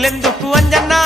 పూలెందుకు అంజన్నా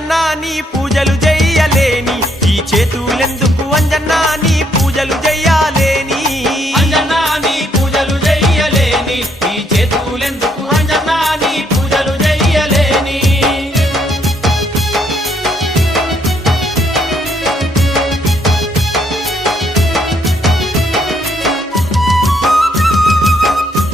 అంజనా నీ పూజలు చెయ్యలేని ఈ చేతులెందుకు అంజనా నీ పూజలు చెయ్యాలేని అంజనా నీ పూజలు చెయ్యలేని ఈ చేతులెందుకు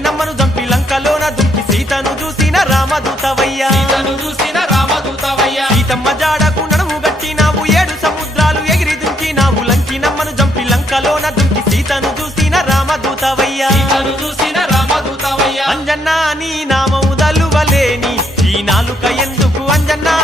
నమ్మను చంపి లంకలోన దుంపి సీతను చూసిన రామదూతవయ్యా. సీతను చూసిన రామదూతవయ్యా. సీతమ్మ జాడకు నడుము గట్టినావు ఏడు సముద్రాలు ఎగిరి దుంకి నావు లంకి నమ్మను చంపి లంకలోన దుంపి సీతను చూసిన రామదూతవయ్యా. సీతను చూసిన రామదూతవయ్యా. అంజన్నా నీ నామము దలువలేని ఈ నాలుక ఎందుకు అంజన్నా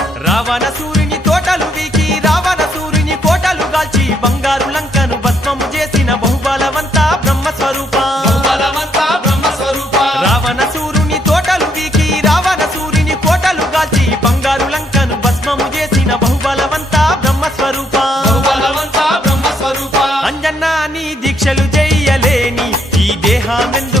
வேண்டும் என்று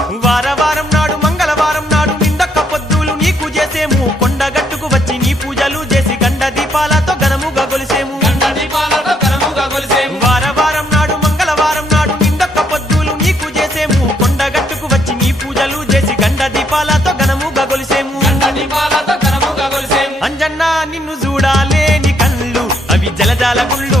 అంజన్నా నిన్ను చూడాలే నీ కళ్ళు. అవి జలజాల గుళ్ళు